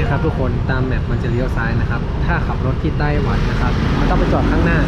เนี่ครับทุกคนตามแมปมันจะเลี้ยวซ้ายนะครับ ถ้าขับรถที่ไต้หวันนะครับมันต้องไปจอดข้างหน้า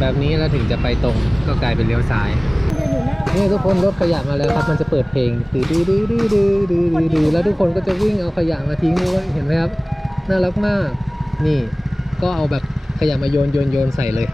แบบนี้เราถึงจะไปตรงก็กลายเป็นเลี้ยวซ้ายนี่ทุกคนรถขยะมาแล้วครับ มันจะเปิดเพลงดื้อดื้ดื้ดื้ดื้ดื้ดื้แล้วทุกคนก็จะวิ่งเอาขยะมาทิ้งด้วยเห็นไหมครับ น่ารักมาก นี่ ก็เอาแบบขยะมาโยนโยนโยนใส่เลย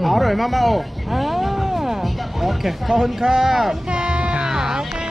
อืมอร่อยมากมาโออ่าโอเคขอบคุณครับค่ะครับค่ะ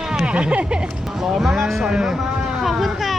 หล่อมากๆสวยมากๆขอบคุณค่ะ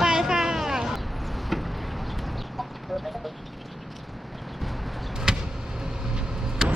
ไปค่ะ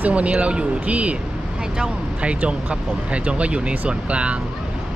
ซึ่งวันนี้เราอยู่ที่ไทยจง ไทจงครับผม ไทจงก็อยู่ในส่วนกลาง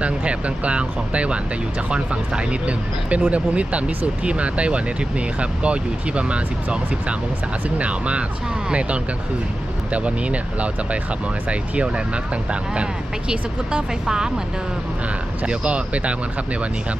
ตังแถบกลางๆของไต้หวันแต่อยู่จะค่อนฝั่งซ้ายนิดนึง เป็นอุณหภูมิที่ต่ำที่สุดที่มาไต้หวันในทริปนี้ครับ ก็อยู่ที่ประมาณ 12-13 องศาซึ่งหนาวมากใช่ ในตอนกลางคืน แต่วันนี้เนี่ยเราจะไปขับมอเตอร์ไซค์เที่ยวแลนด์มาร์กต่างๆ กัน อ่าไปขี่สกูตเตอร์ไฟฟ้าเหมือนเดิม อ่าเดี๋ยวก็ไปตามกันครับในวันนี้ครับ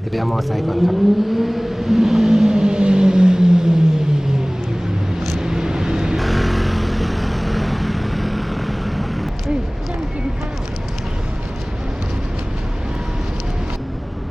เดี๋ยวไปเอามอเตอร์ไซค์ก่อนครับ เฮ้ยพี่ต้องกินข้าว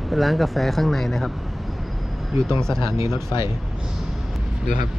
เป็น ร้านกาแฟข้างในนะครับ อยู่ตรงสถานีรถไฟ ดูครับ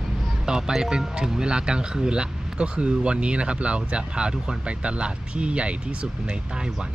ต่อไปเป็นถึงเวลากลางคืนละ ก็คือวันนี้นะครับเราจะพาทุกคนไปตลาดที่ใหญ่ที่สุดในไต้หวัน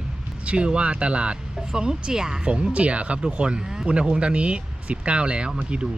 ชื่อว่าตลาดฝงเจียฝงเจียครับทุกคนอ่าอุณหภูมิตอนนี้ 19 แล้วเมื่อกี้ดู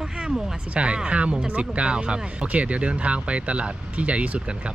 ก็ห้าโมงอะสิบใช่5โมงจะลดลไป19 ครับเอยๆโอเค เดี๋ยวเดินทางไปตลาดที่ใหญ่ที่สุดกันครับ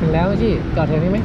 ถึงแล้วพี่จอดแถวนี้ไหม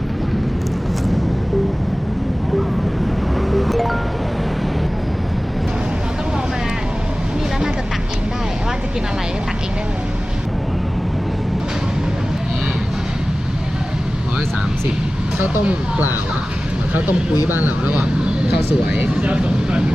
กินอะไรตักเองได้เลยร้อยสามสิบข้าวต้มเปล่าเหมือนข้าวต้มปุ้ยบ้านเราแล้วก็ข้าวสวย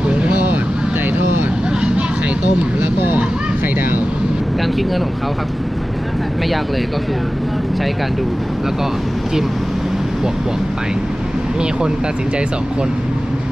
หมูทอดไก่ทอด ไข่ต้มแล้วก็ไข่ดาว การคิดเงินของเขาครับ ไม่ยากเลยก็คือใช้การดูแล้วก็จิ้มบวกบวกไป มีคนตัดสินใจสองคน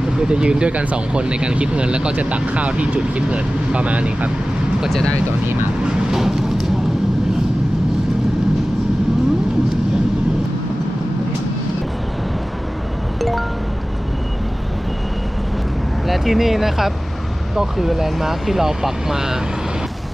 ก็คือจะยืนด้วยกันสองคนในการคิดเงิน แล้วก็จะตักข้าวที่จุดคิดเงินประมาณนี้ครับ ก็จะได้ตัวนี้มาและที่นี่นะครับก็คือแลนด์มาร์คที่เราปักมา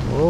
โอ้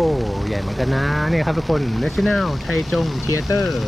ใหญ่เหมือนกันนะเนี่ยครับทุกคน National ไทจงเทเตอร์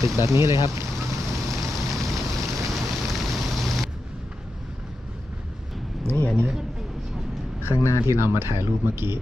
ตึกแบบนี้เลยครับ นี่อันนี้ ข้างหน้าที่เรามาถ่ายรูปเมื่อกี้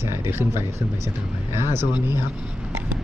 ใช่เดี๋ยวขึ้นไปขึ้นไปชั้นต่อไปอ่าโซนนี้ครับ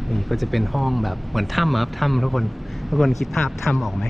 นี่ก็จะเป็นห้องแบบเหมือนถ้ำครับถ้ำทุกคนทุกคนคิดภาพถ้ำออกไหม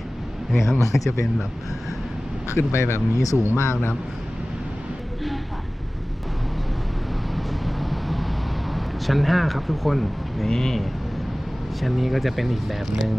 นี่ครับมันจะเป็นแบบขึ้นไปแบบนี้สูงมากนะครับ ชั้น 5 ครับทุกคนนี่ชั้นนี้ก็จะเป็นอีกแบบหนึ่ง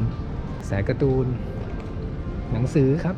สายการ์ตูน หนังสือครับ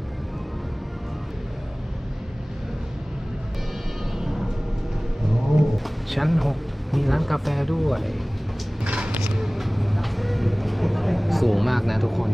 ชั้น 6 มีร้านกาแฟด้วย สูงมากนะทุกคน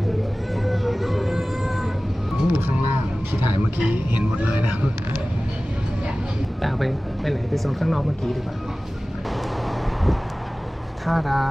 อู้ข้างล่างที่ถ่ายเมื่อกี้เห็นหมดเลยนะครับแต่เอาไปไปไหนไปโซนข้างนอกเมื่อกี้ดีกว่าท่าดา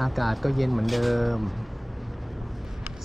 อากาศก็เย็นเหมือนเดิม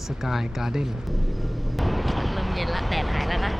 สกายการ์เด้นเริ่มเย็นละแดดหายแล้วนะ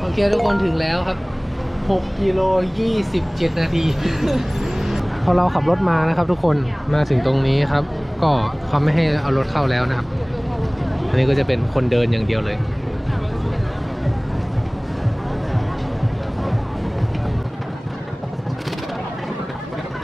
โอเคทุกคนถึงแล้วครับ 6กิโล27 นาที พอเราขับรถมานะครับทุกคนมาถึงตรงนี้ครับ ก็เขาไม่ให้เอารถเข้าแล้วนะครับ อันนี้ก็จะเป็นคนเดินอย่างเดียวเลย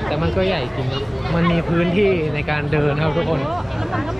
แต่มันก็ใหญ่จริงครับมันมีพื้นที่ในการเดินครับทุกคน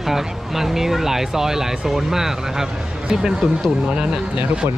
ครับ มันมีหลายซอยหลายโซนมากนะครับ ที่เป็นตุนๆวันนั้นอะเนี่ยทุกคน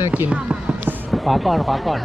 น่ากิน ขวาก่อน ขวาก่อน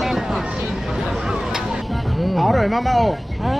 แม่นค่ะอืมอร่อยมากมาโออ่า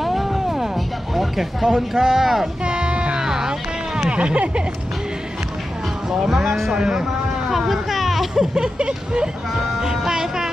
โอเค ขอบคุณครับค่ะครับค่ะหล่อมากๆสวยมากขอบคุณค่ะ ไปค่ะ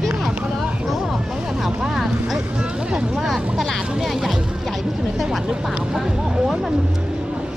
พี่ถามเขาแล้วเขาบอกเขาจะถามว่า เอ้ยแล้วผมว่าตลาดที่เนี่ยใหญ่ใหญ่ที่สุดในไต้หวันหรือเปล่าเขาบอกว่าโอ้ยมัน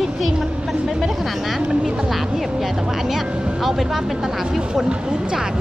จริง ๆ มันมันมันไม่ได้ขนาดนั้น มันมีตลาดที่แบบใหญ่แต่ว่าอันเนี้ยเอาเป็นว่าเป็นตลาดที่คนรู้จัก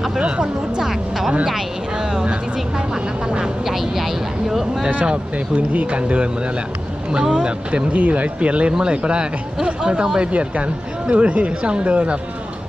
เอาเป็นว่าคนรู้จักแต่ว่ามันใหญ่เออแต่จริงๆไต้หวันนะตลาดใหญ่ๆอะเยอะมากจะชอบในพื้นที่การเดินมันนั่นแหละ มันเออแบบเต็มที่เลยเปลี่ยนเลนเมื่อไหร่ก็ได้เออเออไม่ต้องไปเบียดกัน ดูดิช่องเดินแบบ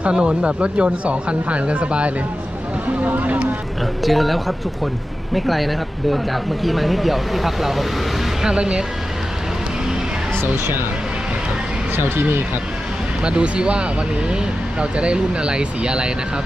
ถนนแบบรถยนต์สองคันผ่านกันสบายเลยอะเจอแล้วครับทุกคนไม่ไกลนะครับ เดินจากเมื่อกี้มานิดเดียวที่พักเรา 500 เมตร โซชานะครับเช่าที่นี่ครับ มาดูซิว่าวันนี้เราจะได้รุ่นอะไรสีอะไรนะครับ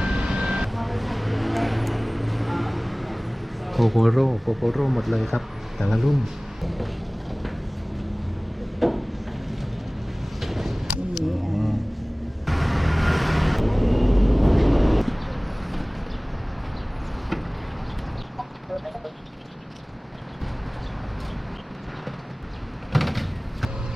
โกโกโร่โกโกโร่หมดเลยครับ แต่ละรุ่น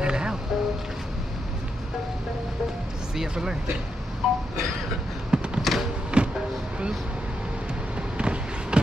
ได้แล้ว เสียบไปเลยปึ๊บ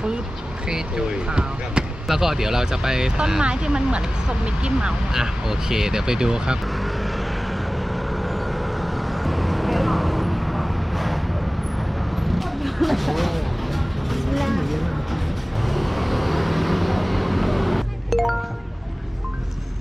ปึ๊บโอเคจบข่าวแล้วก็เดี๋ยวเราจะไปต้นไม้ที่มันเหมือนทรงมิกกี้เมาส์อะอะโอเค เดี๋ยวไปดูครับ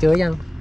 เจอยังมอ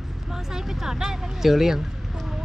ไซค์ไปจอดได้ไหมเจอหรือยัง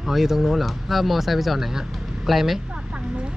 อ๋ออยู่ตรงนู้นเหรอแล้วมอไซค์ไปจอดไหนอะไกลไหมจอดฝั่งนู้น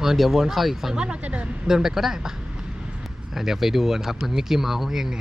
อ๋อเดี๋ยววนเข้าอีกหฝั่งรือหว่านึ่งเราจะเดิน เดินไปก็ได้ปะอะเดี๋ยวไปดูกันครับ มันมิกกี้เมาส์ยังไง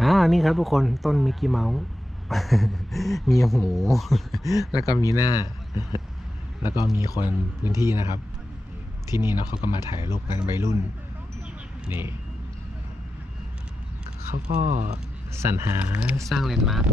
อ่านี่ครับทุกคนต้นมิกกี้เมาส์ มีหู แล้วก็มีหน้า แล้วก็มีคนพื้นที่นะครับ ที่นี่เนาะเขาก็มาถ่ายรูปกันวัยรุ่น นี่เขาก็ สรรหาสร้างแลนด์มาร์ค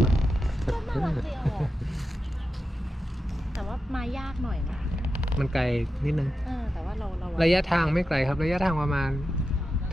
แต่ว่ามายากหน่อยนะมันไกลนิดนึง เออแต่ว่าเราเราระยะทางไม่ไกลครับ ระยะทางประมาณ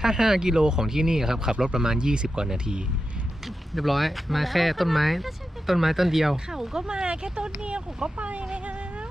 ถ้า 5 กิโลของที่นี่ครับ ขับรถประมาณ 20 กว่านาที เรียบร้อย มาแค่ต้นไม้ต้นไม้ต้นเดียว เขาก็มาแค่ต้นเดียวผมก็ไปแล้ว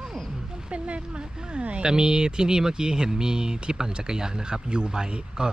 มันเป็นแลนด์มาร์คใหม่แต่มีที่นี่เมื่อกี้เห็นมีที่ปั่นจักรยานนะครับยูไบก็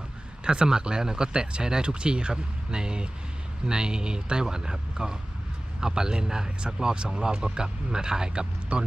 ถ้าสมัครแล้วนะก็แตะใช้ได้ทุกที่ครับใน ในไต้หวันนะครับ ก็เอาปั่นเล่นได้ สักรอบสองรอบก็กลับมาถ่ายกับต้น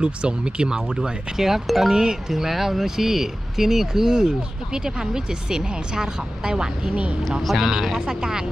รูปทรงมิกกี้เมาส์ด้วย โอเคครับ ตอนนี้ถึงแล้วนุชี่ที่นี่คือ พิพิธภัณฑ์วิจิตรศิลป์แห่งชาติของไต้หวันที่นี่เนาะเขาจะมีใช่นิทรรศการ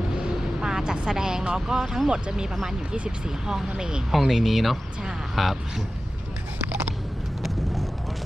มาจัดแสดงเนาะก็ทั้งหมดจะมีประมาณอยู่ 24 ห้องเท่านั้นเอง ห้องในนี้เนาะใช่ครับ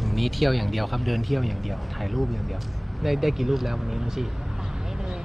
วันนี้เที่ยวอย่างเดียวครับ เดินเที่ยวอย่างเดียว ถ่ายรูปอย่างเดียว ได้ได้กี่รูปแล้ววันนี้นุชี่หลายเลย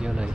เยอะเลย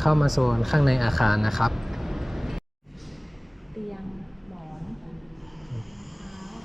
เข้ามาโซนข้างในอาคารนะครับ เตียงหมอน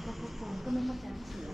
ก็พวกคนก็ไม่เข้าใจเสือ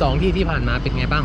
สองที่ที่ผ่านมาเป็นไงบ้าง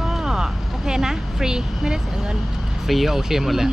ก็โอเคนะ ฟรีไม่ได้เสียเงิน ฟรีก็โอเคหมดแหละ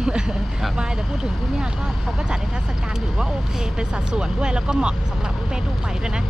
ครับ ไม่แต่พูดถึงที่เนี่ยก็เขาก็จัดนิทรรศการถือว่าโอเค เป็นสัดส่วนด้วยแล้วก็เหมาะสำหรับลูกเพศลูกไปด้วยนะ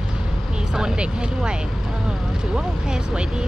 มีโซนเด็กให้ด้วยเออถือว่าโอเคสวยดี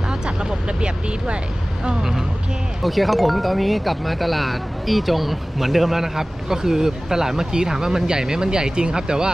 แล้วจัดระบบระเบียบดีด้วยเออออฮึ โอเค โอเคครับผมตอนนี้กลับมาตลาดอี้จงเหมือนเดิมแล้วนะครับ ก็คือตลาดเมื่อกี้ถามว่ามันใหญ่ไหมมันใหญ่จริงครับ แต่ว่า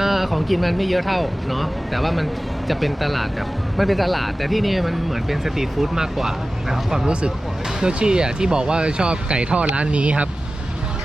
อของกินมันไม่เยอะเท่าเนาะแต่ว่ามันจะเป็นตลาดแบบมันเป็นตลาด แต่ที่นี่มันเหมือนเป็นสตรีทฟู้ดมากกว่านะครับความรู้สึกโนชี่อะที่บอกว่าชอบไก่ทอดร้านนี้ครับ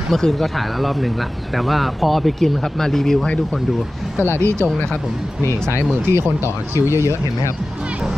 เมื่อคืนก็ถ่ายแล้วรอบหนึ่งละแต่ว่าพอไปกินครับมารีวิวให้ทุกคนดู ตลาดที่จงนะครับผมนี่ซ้ายมือที่คนต่อคิวเยอะๆเห็นไหมครับ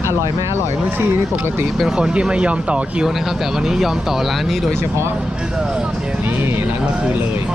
อร่อยไหมอร่อยนุชี่นี่ปกติเป็นคนที่ไม่ยอมต่อคิวนะครับ แต่วันนี้ยอมต่อร้านนี้โดยเฉพาะนี่ร้านเมื่อคืนเลยโอ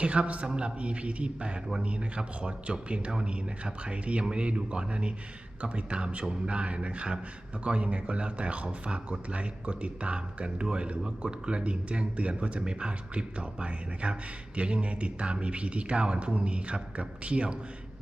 เคเคครับสำหรับ EP ที่ 8 วันนี้นะครับ ขอจบเพียงเท่านี้นะครับ ใครที่ยังไม่ได้ดูก่อนหน้านี้ก็ไปตามชมได้นะครับ แล้วก็ยังไงก็แล้วแต่ขอฝากกดไลค์กดติดตามกันด้วย หรือว่ากดกระดิ่งแจ้งเตือนเพื่อจะไม่พลาดคลิปต่อไปนะครับ เดี๋ยวยังไงติดตาม EP ที่ 9 วันพรุ่งนี้ครับ กับเที่ยว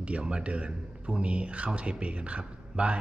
เดี๋ยวมาเดินพรุ่งนี้เข้าเทเปกันครับบาย